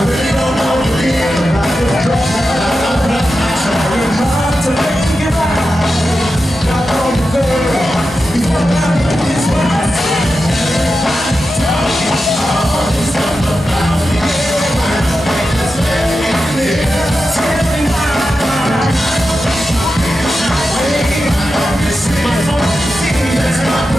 really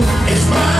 It's mine.